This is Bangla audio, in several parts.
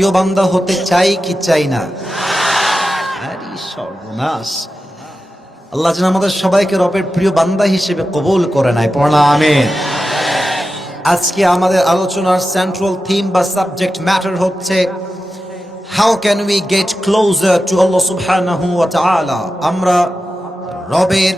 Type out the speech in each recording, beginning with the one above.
প্রিয় বান্দা, হতে চাই কি চাই না? সর্বনাশ। আল্লাহ যেন আমাদের সবাইকে রবের প্রিয় বান্দা হিসেবে কবুল করে নাই পড়া আজকে আমাদের আলোচনার সেন্ট্রাল থিম বা সাবজেক্ট ম্যাটার হচ্ছে how can we get closer to Allah সুবহানাহু ওয়া তাআলা আমরা রবের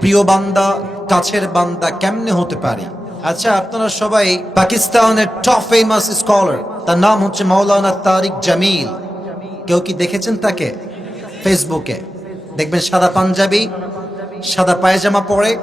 প্রিয় বান্দা, কাছের বান্দা কেমনে হতে পারি? আচ্ছা আপনারা সবাই পাকিস্তানের টপ ফেমাস স্কলার তার নাম হচ্ছে মাওলানা তারিক জামিল। কেউ কি দেখেছেন তাকে? ফেসবুকে। দেখবেন সাদা পাঞ্জাবি, সাদা পায়জামা পরে,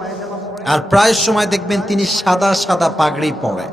আর প্রায় সময় দেখবেন তিনি সাদা সাদা পাগড়ি পরে।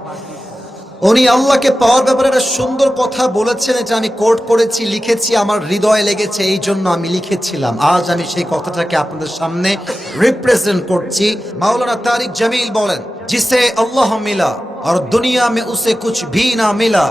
উনি আল্লাহকে পাওয়ার ব্যাপারে একটা সুন্দর কথা বলেছেন যে আমি কোট করেছি, লিখেছি, আমার হৃদয়ে লেগেছে, এই জন্য আমি লিখেছিলাম। আজ আমি সেই কথাটাকে আপনাদের সামনে রিপ্রেজেন্ট করছি। মাওলানা তারিক জামিল বলেন, জিসে আল্লাহ মিলা, আর দুনিয়া মে উসে কুছ ভি না মিলা।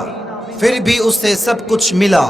फिर भी उसे सब कुछ मिला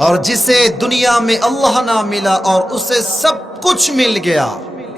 और जिसे दुनिया में अल्लाह ना मिला और उसे सब कुछ मिल गया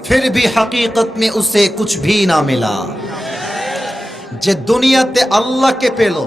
फिर भी हकीकत में उसे कुछ भी ना मिला যে দুনিয়াতে আল্লাহকে পেল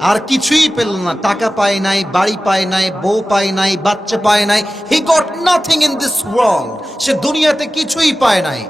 আর কিছুই পেল না টাকা পায় নাই বাড়ি পায় নাই বউ পায় নাই বাচ্চা পায় নাই he got nothing in this world সে দুনিয়াতে কিছুই পায় নাই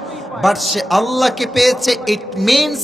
বাট সে আল্লাহকে পেয়েছে ইট মিনস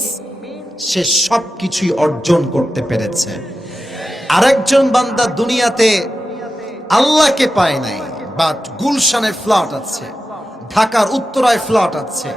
সে সব কিছুই অর্জন করতে পেরেছে আরেকজন বান্দা দুনিয়াতে আল্লাহকে পায় নাই বাট গুলশানের ফ্ল্যাট আছে, ঢাকার উত্তরায় ফ্ল্যাট আছে,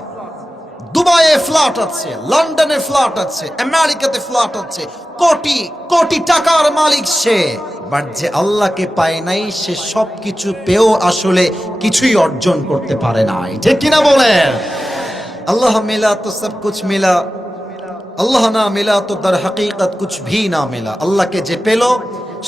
দুবাইয়ে ফ্ল্যাট আছে, লন্ডনে ফ্ল্যাট আছে, আমেরিকাতে ফ্ল্যাট আছে, কোটি কোটি টাকার মালিক সে বাট যে আল্লাহকে পায় নাই, সে সব কিছু পেয়েও আসলে কিছুই অর্জন করতে পারে নাই। ঠিক কিনা বলেন? আল্লাহ মিলা তো সব কুছ মিলা আল্লাহ না মিলা তো তার হকীকত কুছ ভি না মিলা। আল্লাহকে যে পেল,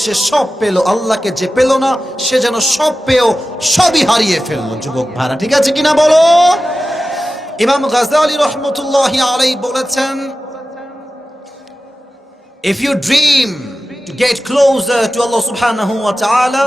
সে সব পেল। আল্লাহকে যে পেল না, সে যেন সব পেয়েও সবই হারিয়ে ফেলল। যুবক ভাড়া ঠিক আছে কিনা বলো? ইমাম গাজালি রহমতুল্লাহ আলাই বলেছেন, if you dream to get closer to Allah subhanahu wa ta'ala,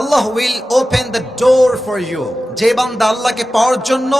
Allah will open the door for you. যে বান্দা আল্লাহকে পাওয়ার জন্য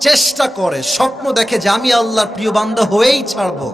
চেষ্টা করে, স্বপ্ন দেখে যে আমি আল্লাহর প্রিয় বান্দা হয়েই ছাড়বো।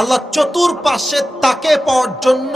আল্লাহ চতুর্পাশে তাকে পাওয়ার জন্য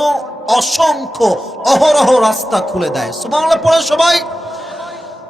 অসংখ্য অহরহ রাস্তা খুলে দেয়। সুবহানাল্লাহ, পড়ে সবাই।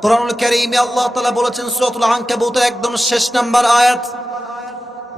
কোরআনুল কারীমে আল্লাহ তাআলা বলেছেন, সূরাতুল আনকাবুতের একদম শেষ নাম্বার আয়াত,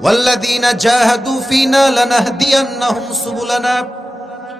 ওয়াল্লাযীনা জাহাদু ফিনা লানাহদিয়ান্নাহুম সুবুলানা,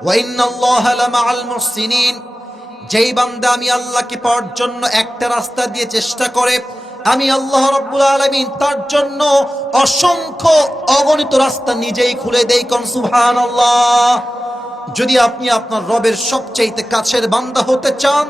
ওয়া ইন্নাল্লাহা লামাআল মুহসিনিন। যেই বান্দা আমি আল্লাহকে পাওয়ার জন্য একটা রাস্তা দিয়ে চেষ্টা করে আমি আল্লাহ রাব্বুল আলামিন তার জন্য অসংখ্য অগণিত রাস্তা নিজেই খুলে দেই কোন সুবহানাল্লাহ। যদি আপনি আপনার রবের সবচাইতে কাছের বান্দা হতে চান,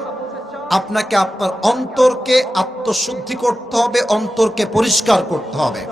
আপনাকে আপনার অন্তরকে আত্মশুদ্ধি করতে হবে, অন্তরকে পরিষ্কার করতে হবে।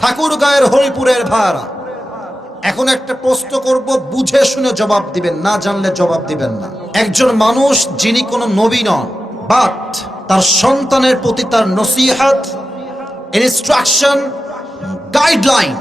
ঠাকুর গায়ের হরিপুরের ভাড়া। এখন একটা প্রশ্ন করব, বুঝে শুনে জবাব দিবেন, না জানলে জবাব দিবেন না। একজন মানুষ যিনি কোনো নবী নন বাট তার সন্তানের প্রতি তার নসিহাত ইনস্ট্রাকশন গাইডলাইন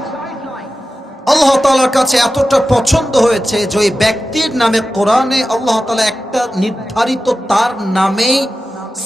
আল্লাহ তালার কাছে এতটা পছন্দ হয়েছে যে ওই ব্যক্তির নামে কোরআনে আল্লাহ তালা একটা নির্ধারিত তার নামেই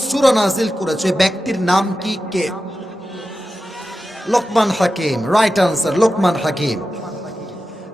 সুরা নাজিল করেছে। ওই ব্যক্তির নাম কি কে? Luqman Hakim right answer Luqman Hakim.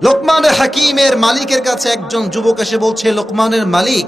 Luqman হাকিমের মালিকের কাছে একজন যুবক এসে বলছে, লোকমানের মালিক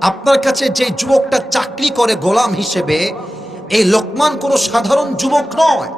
আপনার কাছে যে যুবকটা চাকরি করে গোলাম হিসেবে, এই লোকমান কোনো সাধারণ যুবক নয়।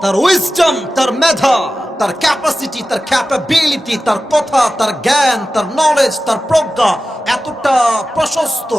তার উইজডম তার মেধা, তার ক্যাপাসিটি তার ক্যাপাবিলিটি তার কথা, তার জ্ঞান, তার নলেজ তার প্রজ্ঞা এতটা প্রশস্ত।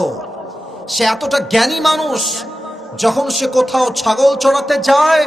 সে এতটা জ্ঞানী মানুষ, যখন সে কোথাও ছাগল চড়াতে যায়,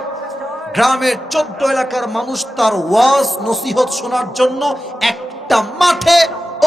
গ্রামের চোদ্দ এলাকার মানুষ তার ওয়াজ, নসিহত শোনার জন্য একটা মাঠে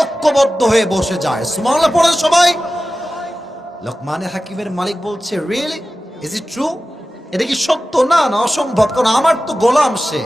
ঐক্যবদ্ধ হয়ে বসে যায়। সুমাল্লা পড়ে সবাই। লোকমানে হাকিমের মালিক বলছে রিয়েলি ইজ ইট ট্রু এটা কি সত্য? না না, অসম্ভব। কারণ আমার তো গোলাম সে।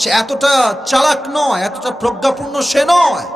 সে এতটা চালাক নয়, এতটা প্রজ্ঞাপূর্ণ সে নয়।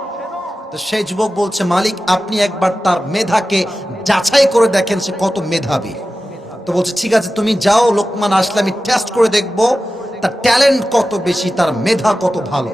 তো সেই যুবক বলছে, মালিক, আপনি একবার তার মেধাকে যাচাই করে দেখেন সে কত মেধাবী। তো বলছে, ঠিক আছে, তুমি যাও, লোকমান আসলে আমি টেস্ট করে দেখব, তার ট্যালেন্ট কত বেশি, তার মেধা কত ভালো।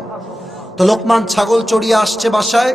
তো লোকমান ছাগল চড়িয়ে আসছে বাসায়।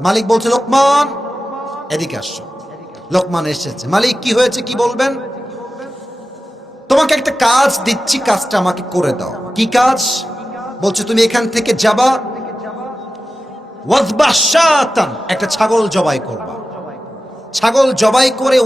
মালিক বলছে, লোকমান, এদিকে আসছো লোকমান এসেছে। মালিক, কি হয়েছে? কি বলবেন? তোমাকে একটা কাজ দিচ্ছি, কাজটা আমাকে করে দাও। কি কাজ? বলছে, তুমি এখান থেকে যাবা। একটা ছাগল জবাই করবা। ছাগল জবাই করে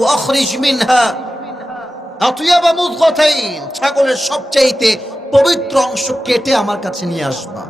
ছাগলের সবচাইতে পবিত্র অংশ কেটে আমার কাছে নিয়ে আসবা।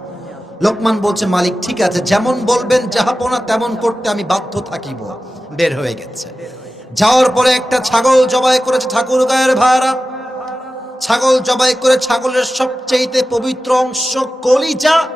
লোকমান বলছে, মালিক, ঠিক আছে, যেমন বলবেন যাহাপনা তেমন করতে আমি বাধ্য থাকিব। বের হয়ে গেছে। যাওয়ার পরে একটা ছাগল জবাই করেছে ঠাকুর গায়ের ভাড়া। ছাগল জবাই করে ছাগলের সবচেয়েতে পবিত্র অংশ কলিজা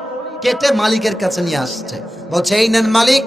কেটে মালিকের কাছে নিয়ে আসছে। বলছে, এই নেন মালিক,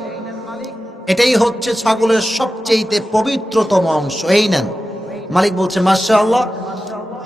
এটাই হচ্ছে ছাগলের সবচেয়েতে পবিত্রতম অংশ, এই নেন। মালিক বলছে, মাশাআল্লাহ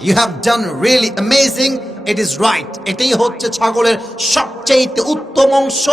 you have done really amazing it is right এটাই হচ্ছে ছাগলের সবচেয়েতে উত্তম অংশ,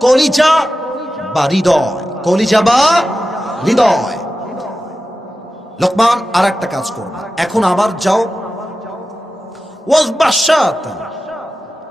কলিজা বা হৃদয়। কলিজা বা হৃদয়। লোকমান আর একটা কাজ করবে এখন আবার যাও।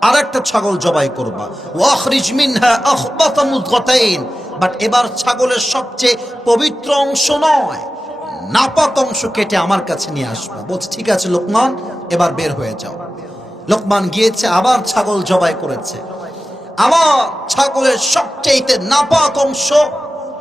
আর একটা ছাগল জবাই করবা। বাট এবার ছাগলের সবচেয়ে পবিত্র অংশ নয়, নাপাক অংশ কেটে আমার কাছে নিয়ে আসবা। বলছে, ঠিক আছে, লোকমান, এবার বের হয়ে যাও। লোকমান গিয়েছে, আবার ছাগল জবাই করেছে। আবার ছাগলের সবচেয়েতে নাপাক অংশ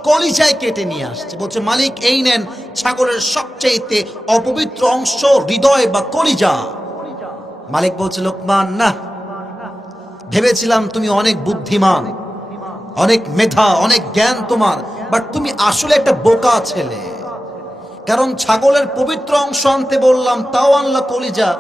কলিজায় কেটে নিয়ে আসছে। বলছে, মালিক, এই নেন ছাগলের সবচেয়েতে অপবিত্র অংশ হৃদয় বা কলিজা। মালিক বলছে, লোকমান, না। ভেবেছিলাম তুমি অনেক বুদ্ধিমান, অনেক মেধা, অনেক জ্ঞান তোমার, বাট তুমি আসলে একটা বোকা ছেলে। কারণ ছাগলের পবিত্র অংশ আনতে বললাম, তাও আনলা কলিজা।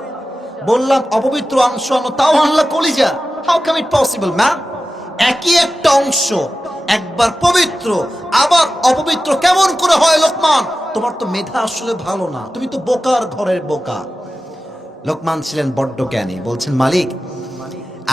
বললাম, অপবিত্র অংশ আনো, তাও আনলা কলিজা। How come it possible ma'am একই একটা অংশ, একবার পবিত্র, আবার অপবিত্র কেমন করে হয়, লোকমান? তোমার তো মেধা আসলে ভালো না, তুমি তো বোকার ঘরের বোকা। লোকমান ছিলেন বড্ড জ্ঞানী, বলছেন, মালিক,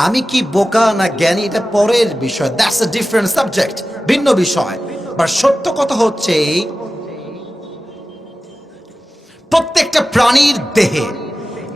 আমি কি বোকা না জ্ঞানী? এটা পরের বিষয়। দ্যাটস এ ডিফারেন্ট সাবজেক্ট ভিন্ন বিষয়। বা সত্য কথা হচ্ছে প্রত্যেকটা প্রাণীর দেহে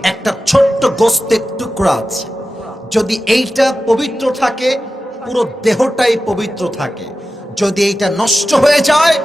একটা ছোট্ট গোস্তের টুকরা আছে। যদি এইটা পবিত্র থাকে, পুরো দেহটাই পবিত্র থাকে। যদি এইটা নষ্ট হয়ে যায়,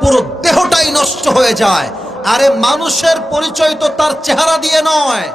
পুরো দেহটাই নষ্ট হয়ে যায়। আরে মানুষের পরিচয় তো তার চেহারা দিয়ে নয়।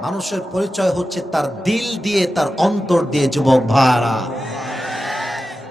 মানুষের পরিচয় হচ্ছে তার দিল দিয়ে, তার অন্তর দিয়ে, যুবক ভাড়া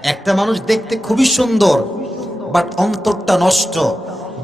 একটা মানুষ দেখতে খুবই সুন্দর, বাট অন্তরটা নষ্ট।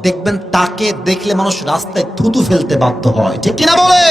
দেখবেন, তাকে দেখলে মানুষ রাস্তায় থুতু ফেলতে বাধ্য হয়। ঠিক কিনা বলে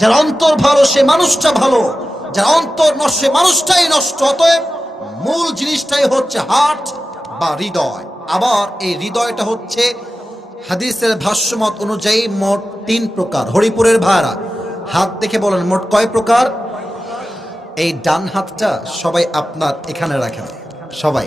যার অন্তর ভালো, সে মানুষটা ভালো। যার অন্তর নষ্ট, সে মানুষটাই নষ্ট। অতএব মূল জিনিসটাই হচ্ছে হার্ট বা হৃদয়। আবার এই হৃদয়টা হচ্ছে হাদিসের ভাষ্যমত অনুযায়ী মোট তিন প্রকার। হরিপুরের ভাড়া। হাত দেখে বলেন, মোট কয় প্রকার? এই ডান হাতটা সবাই আপনার এখানে রাখেন সবাই।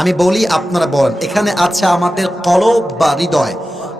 আমি বলি আপনারা বলেন, এখানে আছে আমাদের কলব বা হৃদয়।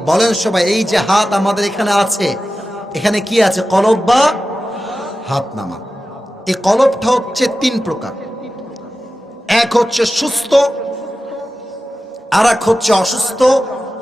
বলেন সবাই, এই যে হাত আমাদের এখানে আছে, এখানে কি আছে? কলব বা হাত নামা। এই কলবটা হচ্ছে তিন প্রকার। এক হচ্ছে সুস্থ আর এক হচ্ছে অসুস্থ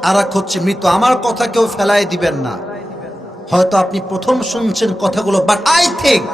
আর এক হচ্ছে মৃত। আমার কথা কেউ ফেলায় দিবেন না। হয়তো আপনি প্রথম শুনছেন কথাগুলো but I think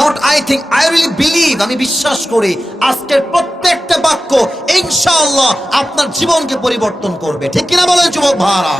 not I think I really believe আমি বিশ্বাস করি, আজকের প্রত্যেকটা বাক্য ইনশাআল্লাহ আপনার জীবনকে পরিবর্তন করবে। ঠিক কিনা বলেন যুবক ভাড়া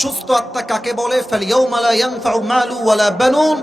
সুস্থ আত্মা কাকে বলে? ফালিয়াউমা লা ইয়ানফাউ মালু ওয়ালা বানুন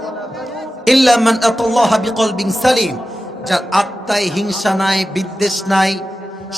ইল্লা মান আতাল্লাহা বিকলবিন সালিম। যার আত্মায় হিংসা নাই, বিদ্বেষ নাই,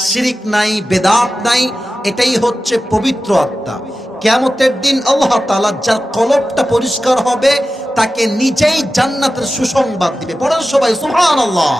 শিরিক নাই, বেদাত নাই, এটাই হচ্ছে পবিত্র আত্মা। কেয়ামতের দিন আল্লাহ তাআলা যার কলবটা পরিষ্কার হবে তাকে নিজেই জান্নাতের সুসংবাদ দিবে। পড়েন সবাই, সুবহানাল্লাহ।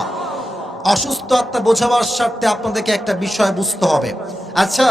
অসুস্থ আত্মা বোঝাবার স্বার্থে আপনাদেরকে একটা বিষয় বুঝতে হবে। আচ্ছা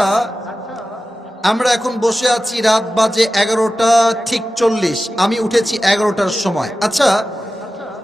আমরা এখন বসে আছি রাত বাজে এগারোটা, ঠিক চল্লিশ। আমি উঠেছি এগারোটার সময়। আচ্ছা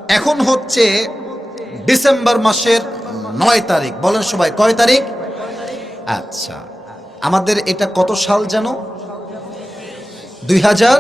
এখন হচ্ছে ডিসেম্বর মাসের নয় তারিখ। বলেন সবাই, কয় তারিখ? আচ্ছা আমাদের এটা কত সাল যেন? দুই হাজার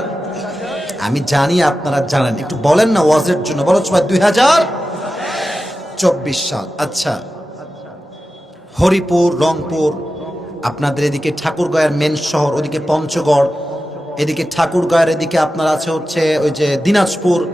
আমি জানি আপনারা জানেন। একটু বলেন না ওয়াজের জন্য। বলেন সবাই, দুই হাজার চব্বিশ সাল। আচ্ছা। হরিপুর, রংপুর, আপনাদের এদিকে ঠাকুরগাঁয়ের মেন শহর, ওদিকে পঞ্চগড়, এদিকে ঠাকুরগাঁয়ের এদিকে আপনার আছে হচ্ছে ওই যে দিনাজপুর,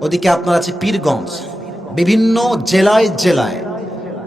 ওদিকে আপনার আছে পীরগঞ্জ। বিভিন্ন জেলায় জেলায়,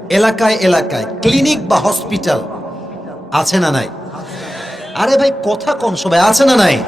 এলাকায় এলাকায় ক্লিনিক বা হসপিটাল আছে না নাই? আরে ভাই, কথা কোন সবাই? আছে না নাই?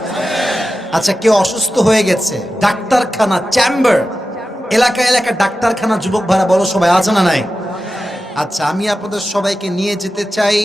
আচ্ছা কেউ অসুস্থ হয়ে গেছে? ডাক্তারখানা চ্যাম্বার এলাকা এলাকা ডাক্তারখানা, যুবক ভাড়া বলো সবাই আছে না নাই? আচ্ছা আমি আপনাদের সবাইকে নিয়ে যেতে চাই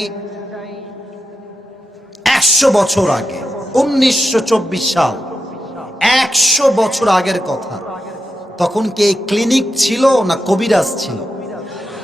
একশো বছর আগে, উনিশশো চব্বিশ সাল। একশো বছর আগের কথা। তখন কি ক্লিনিক ছিল না কবিরাজ ছিল?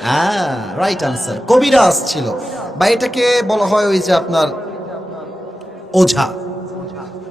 হ্যাঁ রাইট আনসার কবিরাজ ছিল। বা এটাকে বলা হয় ওই যে আপনার ওঝা।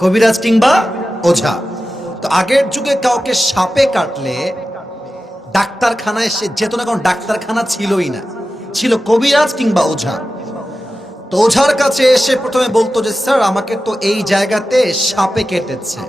কবিরাজ কিংবা ওঝা। তো আগের যুগে কাউকে সাপে কাটলে ডাক্তারখানায় সে যেত না, কারণ ডাক্তারখানা ছিলই না। ছিল কবিরাজ কিংবা ওঝা। তো ওঝার কাছে এসে প্রথমে বলতো যে, স্যার, আমাকে তো এই জায়গাতে সাপে কেটেছে।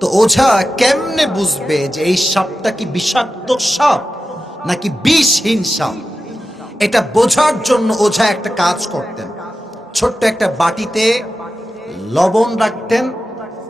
তো ওঝা কেমনে বুঝবে যে এই সাপটা কি বিষাক্ত সাপ নাকি বিষহীন সাপ? এটা বোঝার জন্য ওঝা একটা কাজ করতেন। ছোট্ট একটা বাটিতে লবণ রাখতেন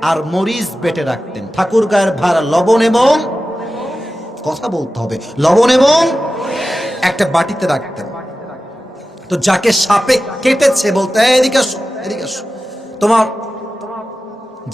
আর মরিচ বেটে রাখতেন। ঠাকুর গায়ের ভাড়া লবণ এবং কথা বলতে হবে। লবণ এবং একটা বাটিতে রাখতেন। তো যাকে সাপে কেটেছে বলতে এদিকে এদিকে তোমার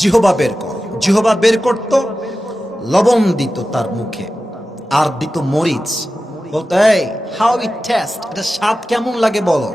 জিহবা বের কর। জিহবা বের করতো, লবণ দিত তার মুখে, আর দিত মরিচ। বলতো হাউ ইট টেস্ট এটা স্বাদ কেমন লাগে বলো।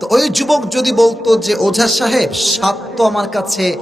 তো ওই যুবক যদি বলতো যে, ওঝা সাহেব, স্বাদ তো আমার কাছে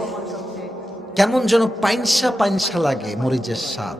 কেমন যেন পাইনসা পাইনসা লাগে মরিচের স্বাদ।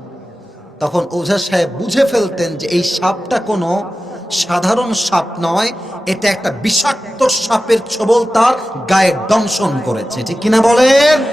তখন ওঝা সাহেব বুঝে ফেলতেন যে, এই সাপটা কোনো সাধারণ সাপ নয়, এটা একটা বিষাক্ত সাপের ছবল তার গায়ে দংশন করেছে। ঠিক কিনা বলেন?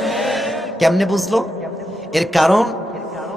কেমনে বুঝলো? এর কারণ,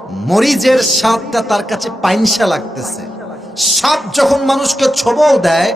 মরিচের স্বাদটা তার কাছে পাইনসা লাগতেছে। সাপ যখন মানুষকে ছবল দেয়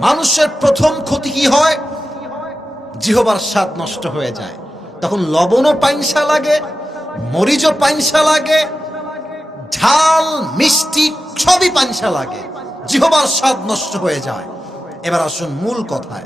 মানুষের প্রথম ক্ষতি কি হয়? জিহবার স্বাদ নষ্ট হয়ে যায়। তখন লবণও পাইনসা লাগে, মরিচও পাইনসা লাগে, ঝাল, মিষ্টি সবই পানসা লাগে। জিহবার স্বাদ নষ্ট হয়ে যায়। এবার আসুন মূল কথায়।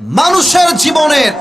মানুষের জীবনের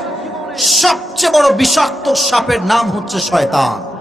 সবচেয়ে বড় বিষাক্ত সাপের নাম হচ্ছে শয়তান।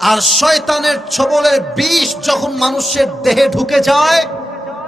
আর শয়তানের ছবলের বিষ যখন মানুষের দেহে ঢুকে যায়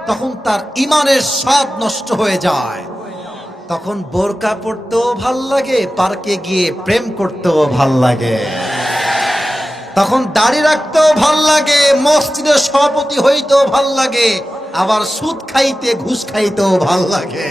তখন তার ইমানের স্বাদ নষ্ট হয়ে যায়। তখন বোরকা পড়তেও ভালো লাগে, পার্কে গিয়ে প্রেম করতেও ভালো লাগে। তখন দাড়ি রাখতেও ভালো লাগে, মসজিদের সভাপতি হইতেও ভালো লাগে, আবার সুদ খাইতে, ঘুষ খাইতেও ভালো লাগে।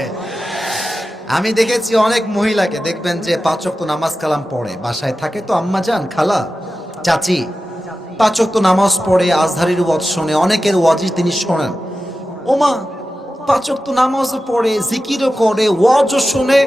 আমি দেখেছি অনেক মহিলাকে, দেখবেন যে পাঁচক তো নামাজ কালাম পড়ে। বাসায় থাকে তো আম্মা যান, খালা, চাচি। পাঁচক তো নামাজ পড়ে, আজহারির ওয়াজ শোনে, অনেকের ওয়াজই তিনি শোনেন। ওমা পাঁচক তো নামাজও পড়ে জিকিরও করে ওয়াজও শোনে,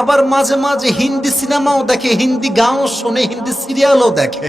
আবার মাঝে মাঝে হিন্দি সিনেমাও দেখে, হিন্দি গানও শোনে, হিন্দি সিরিয়ালও দেখে।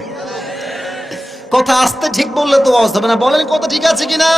কথা আসতে ঠিক বললে তো ওয়াজ হবে না। বলেন কথা ঠিক আছে কিনা?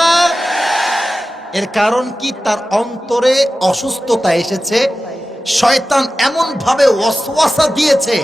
এর কারণ কি? তার অন্তরে অসুস্থতা এসেছে। শয়তান এমন ভাবে ওয়াসওয়াসা দিয়েছে,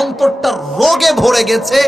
অন্তরটা রোগে ভরে গেছে।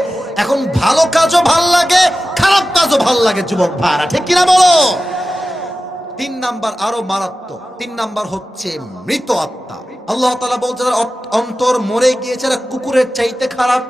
এখন ভালো কাজও ভালো লাগে, খারাপ কাজও ভালো লাগে, যুবক ভাড়া ঠিক কিনা বলো? তিন নাম্বার আরও মারাত্মক, তিন নাম্বার হচ্ছে মৃত আত্মা। আল্লাহ তালা বলছে অন্তর মরে গিয়েছে কুকুরের চাইতে খারাপ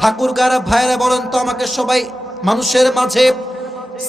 ঠাকুর গারা ভাইরা বলেন তো আমাকে সবাই, মানুষের মাঝে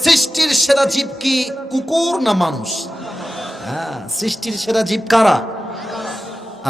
সৃষ্টির সেরা জীব কি কুকুর না মানুষ? হ্যাঁ সৃষ্টির সেরা জীব কারা?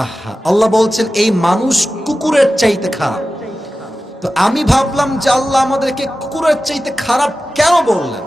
আহা, আল্লাহ বলছেন, এই মানুষ কুকুরের চাইতে খারাপ। তো আমি ভাবলাম যে আল্লাহ আমাদেরকে কুকুরের চাইতে খারাপ কেন বললেন?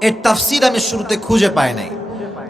এর তাফসির আমি শুরুতে খুঁজে পাই নাই।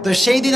তো সেই দিন